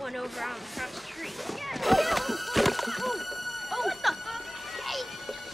one over on across the street. Oh, what the? Hey,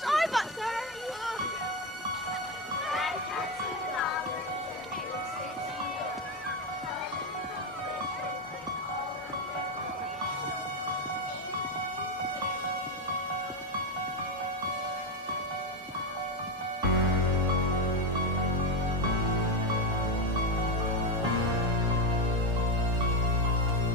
sorry about that.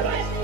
Wait,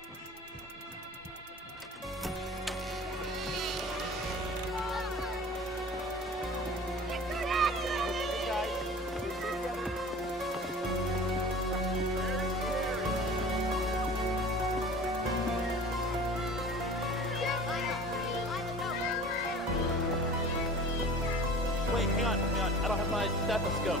on, hang on. I don't have my stethoscope.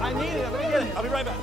I need it. I'm gonna get it. I'll be right back.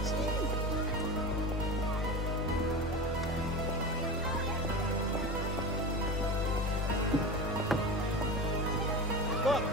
Look,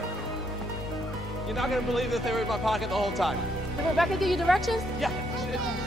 you're not gonna believe that they were in my pocket the whole time. Did Rebecca give you directions? Yeah.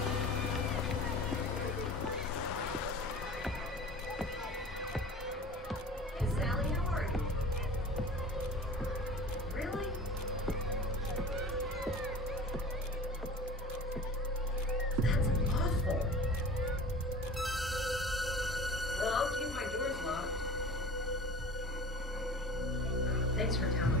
Thanks for telling me.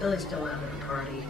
Billy's still out at the party.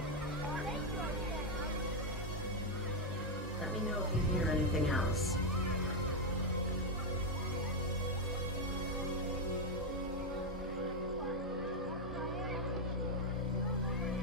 Let me know if you hear anything else.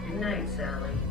Good night, Sally.